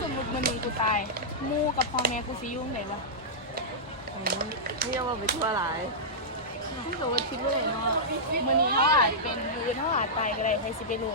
ว่าถ้าสมมติมันนี้กูตายหมู่กับพ่อแม่กูสิยุ่งไหนวะนี่ยังว่าไปทั่วหลายที่สมมติคิดว่าเลยเนาะมันนี้เขาอาจเป็นมือเขาอาจตายก็ได้ใครสิไปรู้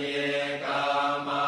อยู่ซอยเนี่ยแม่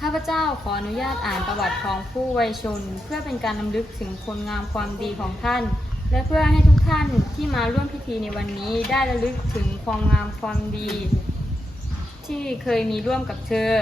ข้าพเจ้าขออนุญาตอ่านประวัติของผู้วัยชน เพื่อเป็นการนำลึกถึงคุณงามความดีของท่าน และเพื่อให้ทุกท่านที่มาร่วมพิธีในวันนี้ได้ระลึกถึงความงามความดี ที่เคยมีร่วมกับเธอ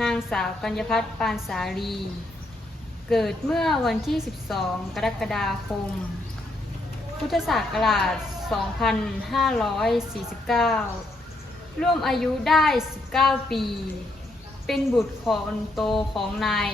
นางสาวกัญญพัฒน์ปานสาลี เกิดเมื่อวันที่ 12 กรกฎาคม พุทธศักราช 2549 ร่วมอายุได้ 19 ปี เป็นบุตรคนโตของนาย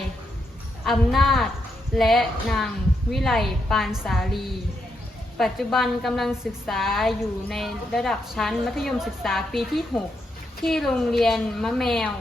อำนาจและนางวิไลปานสาลี ปัจจุบันกำลังศึกษาอยู่ในระดับชั้นมัธยมศึกษาปีที่ 6 ที่โรงเรียนมะแมว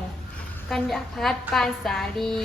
กัญญาพัฒน์ปานสาลี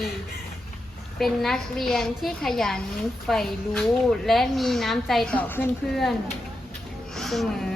เป็นนักเรียนที่ขยันใฝ่รู้และมีน้ำใจต่อเพื่อนๆเสมอ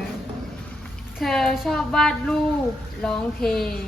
เธอชอบวาดรูปร้องเพลง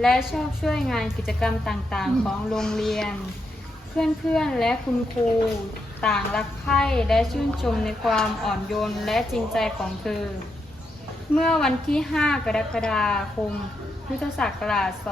และชอบช่วยงานกิจกรรมต่างๆ ของโรงเรียน เพื่อนๆและคุณครูต่างรักใคร่และชื่นชมในความอ่อนโยนและจริงใจของเธอ เมื่อวันที่ 5 กรกฎาคม พุทธศักราช2256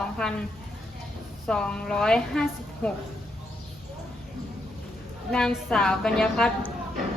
นางสาวกัญญาพัฒน์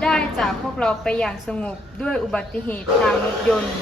ได้จากพวกเราไปอย่างสงบด้วยอุบัติเหตุทางรถยนต์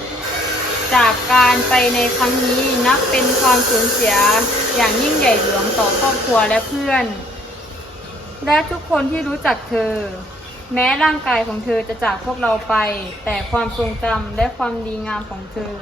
จากการไปในครั้งนี้นับเป็นความสูญเสียอย่างยิ่งใหญ่หลวงต่อครอบครัวและเพื่อน และทุกคนที่รู้จักเธอ แม้ร่างกายของเธอจะจากพวกเราไป แต่ความทรงจำและความดีงามของเธอ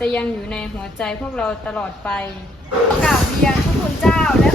จะยังอยู่ในหัวใจพวกเราตลอดไปกราบเรียนพระคุณเจ้าและ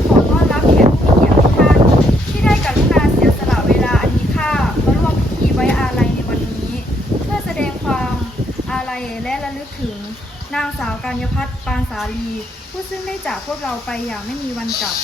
นางสาวกัญญพัฒน์ปานสาลี ผู้ซึ่งได้จากพวกเราไปอย่างไม่มีวันกลับ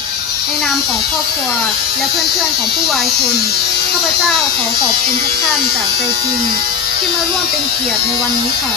ในนามของครอบครัวและเพื่อนๆของผู้วายชนข้าพเจ้าขอขอบคุณทุกท่านจากใจจริง ที่มาร่วมเป็นเกียรติในวันนี้ค่ะ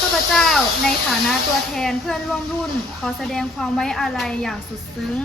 ข้าพเจ้าในฐานะตัวแทนเพื่อนร่วมรุ่น ขอแสดงความไว้อาลัยอย่างสุดซึ้ง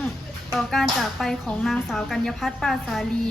ต่อการจากไปของนางสาวกัญญพัฒน์ปาสาลี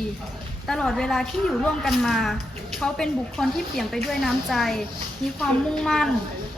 ตลอดเวลาที่อยู่ร่วมกันมา เขาเป็นบุคคลที่เปลี่ยนไปด้วยน้ำใจ มีความมุ่งมั่น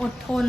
อดทน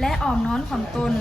และอ่อมน้อมถ่อมตน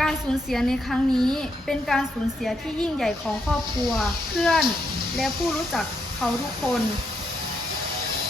การสูญเสียในครั้งนี้เป็นการสูญเสียที่ยิ่งใหญ่ของครอบครัว เพื่อน และผู้รู้จักเขาทุกคน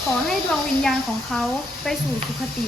ขอให้ดวงวิญญาณของเขาไปสู่สุคติ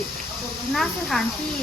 ณสถานที่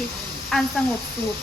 อันสงบสุข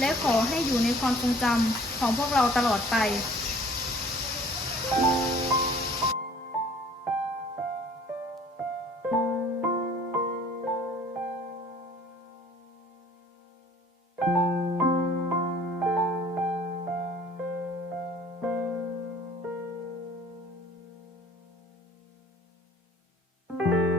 และขอให้อยู่ในความทรงจำของพวกเราตลอดไป